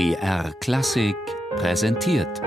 BR Klassik präsentiert.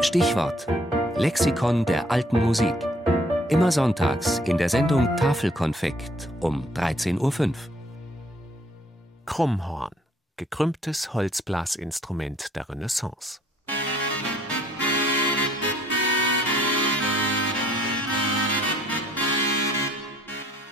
Stichwort: Lexikon der alten Musik. Immer sonntags in der Sendung Tafelkonfekt um 13.05 Uhr. Krummhorn, gekrümmtes Holzblasinstrument der Renaissance.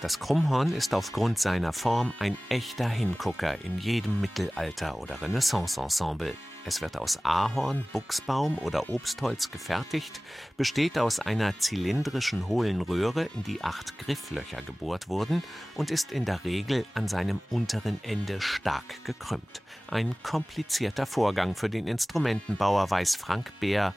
Das Krummhorn ist aufgrund seiner Form ein echter Hingucker in jedem Mittelalter- oder Renaissance-Ensemble. Es wird aus Ahorn, Buchsbaum oder Obstholz gefertigt, besteht aus einer zylindrischen hohlen Röhre, in die acht Grifflöcher gebohrt wurden und ist in der Regel an seinem unteren Ende stark gekrümmt. Ein komplizierter Vorgang für den Instrumentenbauer, weiß Frank Beer,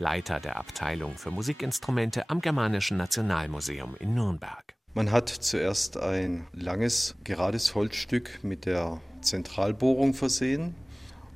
Leiter der Abteilung für Musikinstrumente am Germanischen Nationalmuseum in Nürnberg. Man hat zuerst ein langes, gerades Holzstück mit der Zentralbohrung versehen.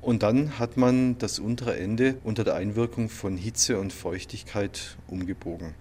Und dann hat man das untere Ende unter der Einwirkung von Hitze und Feuchtigkeit umgebogen.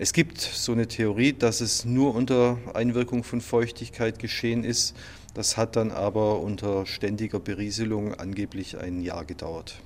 Es gibt so eine Theorie, dass es nur unter Einwirkung von Feuchtigkeit geschehen ist. Das hat dann aber unter ständiger Berieselung angeblich ein Jahr gedauert.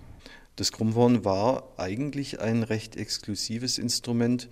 Das Krummhorn war eigentlich ein recht exklusives Instrument,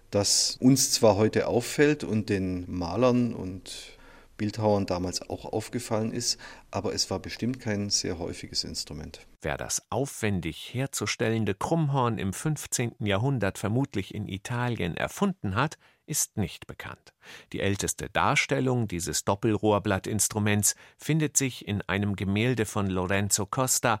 das uns zwar heute auffällt und den Malern und Bildhauern damals auch aufgefallen ist, aber es war bestimmt kein sehr häufiges Instrument. Wer das aufwendig herzustellende Krummhorn im 15. Jahrhundert vermutlich in Italien erfunden hat, ist nicht bekannt. Die älteste Darstellung dieses Doppelrohrblattinstruments findet sich in einem Gemälde von Lorenzo Costa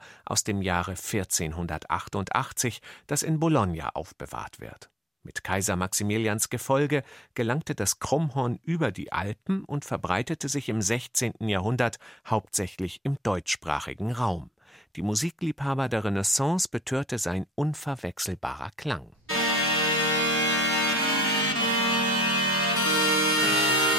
aus dem Jahre 1488, das in Bologna aufbewahrt wird. Mit Kaiser Maximilians Gefolge gelangte das Krummhorn über die Alpen und verbreitete sich im 16. Jahrhundert hauptsächlich im deutschsprachigen Raum. Die Musikliebhaber der Renaissance betörte sein unverwechselbarer Klang.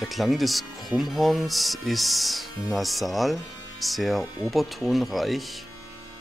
Der Klang des Krummhorns ist nasal, sehr obertonreich,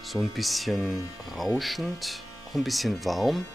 so ein bisschen rauschend, auch ein bisschen warm.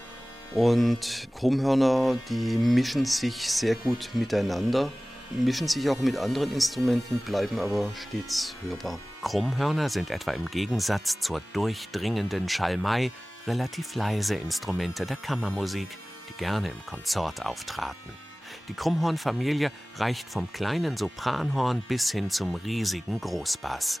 Und Krummhörner, die mischen sich sehr gut miteinander, mischen sich auch mit anderen Instrumenten, bleiben aber stets hörbar. Krummhörner sind etwa im Gegensatz zur durchdringenden Schalmei relativ leise Instrumente der Kammermusik, die gerne im Konzert auftraten. Die Krummhornfamilie reicht vom kleinen Sopranhorn bis hin zum riesigen Großbass.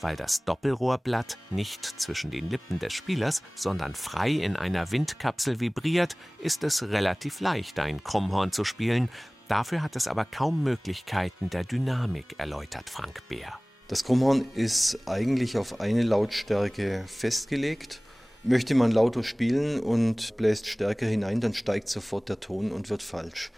Weil das Doppelrohrblatt nicht zwischen den Lippen des Spielers, sondern frei in einer Windkapsel vibriert, ist es relativ leicht, ein Krummhorn zu spielen. Dafür hat es aber kaum Möglichkeiten der Dynamik, erläutert Frank Beer. Das Krummhorn ist eigentlich auf eine Lautstärke festgelegt. Möchte man lauter spielen und bläst stärker hinein, dann steigt sofort der Ton und wird falsch.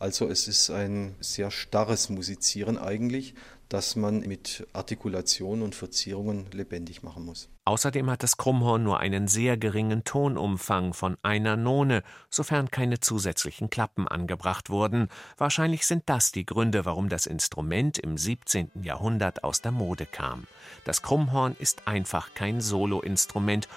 Also es ist ein sehr starres Musizieren eigentlich, das man mit Artikulation und Verzierungen lebendig machen muss. Außerdem hat das Krummhorn nur einen sehr geringen Tonumfang von einer None, sofern keine zusätzlichen Klappen angebracht wurden. Wahrscheinlich sind das die Gründe, warum das Instrument im 17. Jahrhundert aus der Mode kam. Das Krummhorn ist einfach kein Soloinstrument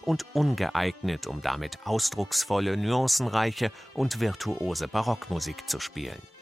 und ungeeignet, um damit ausdrucksvolle, nuancenreiche und virtuose Barockmusik zu spielen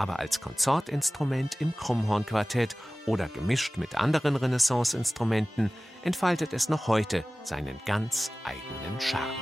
aber als Konzertinstrument im Krummhornquartett oder gemischt mit anderen Renaissance-Instrumenten entfaltet es noch heute seinen ganz eigenen Charme.